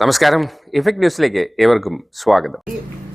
നമസ്കാരം. ഇഫക്ട് ന്യൂസിലേക്ക് ഏവർക്കും സ്വാഗതം.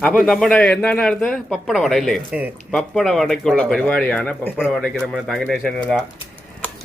അപ്പൊ നമ്മുടെ എന്താണ് അടുത്ത്? പപ്പട വട അല്ലേ പപ്പട വടയ്ക്കുള്ള പരിപാടിയാണ്. പപ്പട വടയ്ക്ക് നമ്മുടെ തങ്കനേശൻ ഇതാ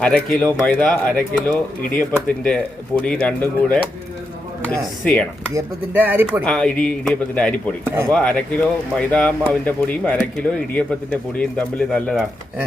അര കിലോ മൈദ അര കിലോ ഇടിയപ്പത്തിന്റെ പൊടി രണ്ടും കൂടെ മിക്സ് ചെയ്യണം. ഇടിയപ്പത്തിന്റെ അരിപ്പൊടി. ആ ഇടി ഇടിയപ്പത്തിന്റെ അരിപ്പൊടി. അപ്പൊ അര കിലോ മൈദ മാവിന്റെ പൊടിയും അര കിലോ ഇടിയപ്പത്തിന്റെ പൊടിയും തമ്മിൽ നല്ലതാ.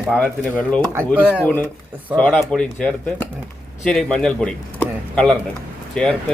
പാകത്തിന് വെള്ളവും ഒരു സ്പൂണ് സോഡാപ്പൊടിയും ചേർത്ത് ഇച്ചിരി മഞ്ഞൾപ്പൊടി കളറിന് ചേർത്ത്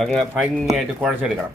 അങ്ങനെ ഭംഗിയായിട്ട് കുഴച്ചെടുക്കണം.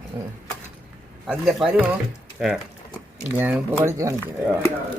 അതിന്റെ പരുവം?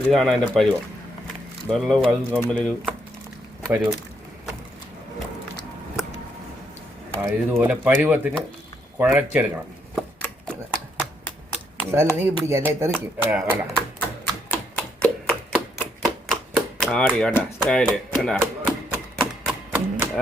ഇതാണ് അതിന്റെ പരുവം. വെള്ളവും അതും തമ്മിലൊരു പരുവം. ആ ഇതുപോലെ പരുവത്തിന് കുഴച്ചെടുക്കണം. നീ അല്ലേ? തെറിക്കും. ആടി കണ്ട സ്റ്റൈൽ കണ്ട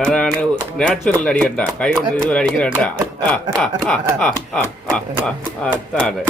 അതാണ് നാച്ചുറൽ അടിക്കണ്ട കൈ കൊണ്ട് ഇതുപോലെ അടിക്കണ കണ്ട. അതാണ്.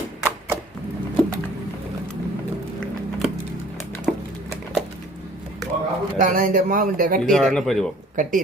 ഇതാണ് അതിന്റെ മാവിന്റെ കട്ടി ഇതാണ് പരുവം. കട്ടി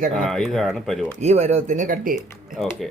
ഇതാണ് പരുവം. ഈ പരുവത്തിന് കട്ടി. ഓക്കെ.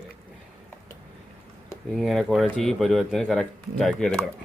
ഇങ്ങനെ കുഴച്ച് ഈ പരുവത്തിന് കറക്റ്റാക്കി എടുക്കണം.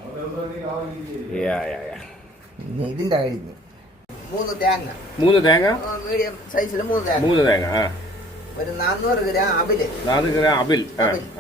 ഇതിന്റെ കഴിഞ്ഞു മൂന്ന് തേങ്ങ. മൂന്ന് തേങ്ങ? മീഡിയം സൈസിൽ മൂന്ന് തേങ്ങ. മൂന്ന് തേങ്ങ ആ. ഒരു നാനൂറ് ഗ്രാം അവിൽ. നാനൂറ് ഗ്രാം അവിൽ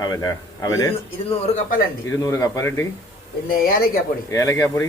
അവൽ. അവൽ. ഇരുന്നൂറ് കപ്പലണ്ടി. ഇരുന്നൂറ് കപ്പലണ്ടി. പിന്നെ ഏലക്കാപ്പൊടി. ഏലക്കാപ്പൊടി.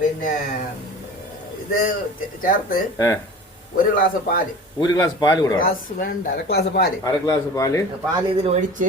പിന്നെ ഇത് ചേർത്ത് ഒരു ഗ്ലാസ് പാൽ. ഒരു ഗ്ലാസ് പാൽ കൂടെ ഗ്ലാസ് വേണ്ട അര ഗ്ലാസ് പാൽ. അര ഗ്ലാസ് പാൽ. പാൽ ഇതിൽ ഒഴിച്ച്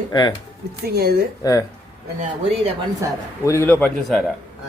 മിക്സിങ് ചെയ്ത് പിന്നെ ഒരു കിലോ പഞ്ചസാര. ഒരു കിലോ പഞ്ചസാര.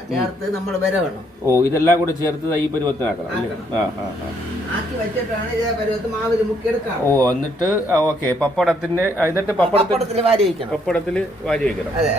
ചേർത്ത് നമ്മൾ വരവണം ഓ ഇതെല്ലാം കൂടെ ചേർത്ത് ഈ പരുവത്തിനാക്കണം അല്ലേ? ആ ആ ആ. ആക്കി വെച്ചിട്ടാണ് ഇതേ പരുവത്ത് മാവിൽ മുക്കിയെടുക്കാം ഓ എന്നിട്ട് ഓക്കെ പപ്പടത്തിന്റെ എന്നിട്ട് പപ്പടത്തിൽ പപ്പടത്തിൽ വാരി വയ്ക്കണം. പപ്പടത്തിൽ വാരി വെക്കണം അതെ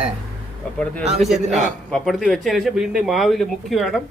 പപ്പടത്തിൽ ആവശ്യത്തിന് ആ പപ്പടത്തിൽ വെച്ചതിന് ശേഷം വീണ്ടും മാവിൽ മുക്കി വേണം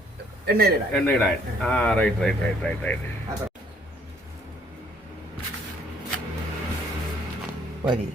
എണ്ണയിലിടാം എണ്ണ ഇടാൻ ആ right right right right right അത്ര. വരി.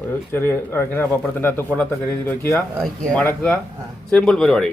ഒരു ചെറിയ കണക്കിന് പപ്പടത്തിന്റെ അകത്ത് കൊള്ളത്തക്ക രീതിയിൽ വെക്കുക വയ്ക്കുക. മടക്കുക. സിമ്പിൾ പരിപാടി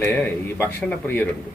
അല്ലേ? ഈ ഭക്ഷണ പ്രിയരുണ്ട്.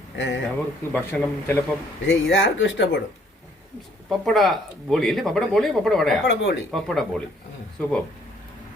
അവർക്ക് ഭക്ഷണം ചിലപ്പം പക്ഷെ ഇതാർക്കും ഇഷ്ടപ്പെടും. പപ്പട ബോളി അല്ലേ? പപ്പട ബോളി പപ്പട വട പപ്പട ബോളി. പപ്പട ബോളി. സൂപ്പർ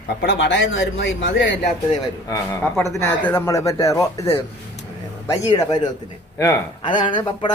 പപ്പട വട എന്ന് വരുമ്പോ ഈ മധുരം ഇല്ലാത്തതേ വരും. പപ്പടത്തിനകത്ത് നമ്മൾ മറ്റേ റോ ഇത് ബജിയുടെ പരുവത്തിന്. അതാണ് പപ്പട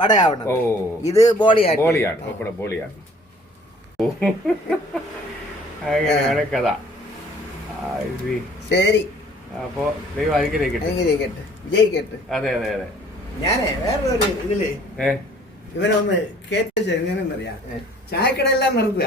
വടയാവണം ഇത് ബോളിയാണ് ബോളിയാണ് പപ്പട ബോളിയാണ്. അങ്ങനെയാണ് കഥ. ശരി. അപ്പോ ദൈവം അനുഗ്രഹിക്കട്ടെ എങ്ങനെയൊക്കെ വിജയിക്കട്ടെ അതെ അതെ അതെ. ഞാനേ വേറൊരു ഇതിൽ ഇവനൊന്ന് കേട്ട എങ്ങനെയെന്നറിയാം ചായക്കടയെല്ലാം നിർത്തുക.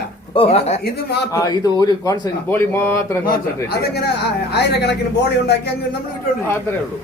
ഇത് മാത്രം. ഇത് ഒരു കോൺസെൻട്രേറ്റ് ബോളി മാത്രം. കോൺസെൻട്രേറ്റ് അതെങ്ങനെ ആയിരക്കണക്കിന് ബോളി ഉണ്ടാക്കി അങ്ങ് നമ്മൾ വിട്ടോണ്ട് അത്രേ ഉള്ളൂ.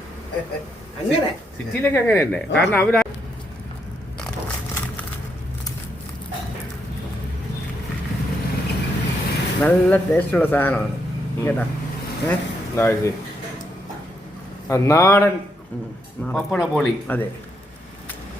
അങ്ങനെ. സിറ്റിയിലൊക്കെ അങ്ങനെ തന്നെ. കാരണം അവർ നല്ല ടേസ്റ്റുള്ള സാധനമാണ്. കേട്ടാ? ഏ? നാടൻ പപ്പട പോളി. അതെ.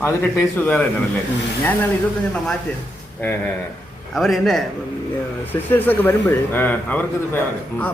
അതിന്റെ ടേസ്റ്റ് വേറെ തന്നെയല്ലേ ഞാൻ ഇരുപത്തഞ്ചെണ്ണം മാറ്റി. അവർ എന്റെ സിസ്റ്റേഴ്സ് ഒക്കെ വരുമ്പോൾ അവർക്ക് ഇത്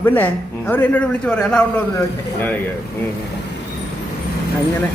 പിന്നെ അവർ എന്നോട് വിളിച്ചു പറയും എല്ലാം ഉണ്ടോ? അങ്ങനെ.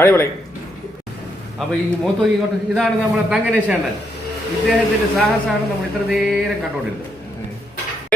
അടിപൊളി. അപ്പൊ ഈ മൂത്തു ഇങ്ങോട്ട് ഇതാണ് നമ്മുടെ തങ്കനേശ് അണ്ണൻ. ഇദ്ദേഹത്തിന്റെ സാഹസമാണ് നമ്മൾ ഇത്ര നേരം കണ്ടോണ്ടിരുന്നത്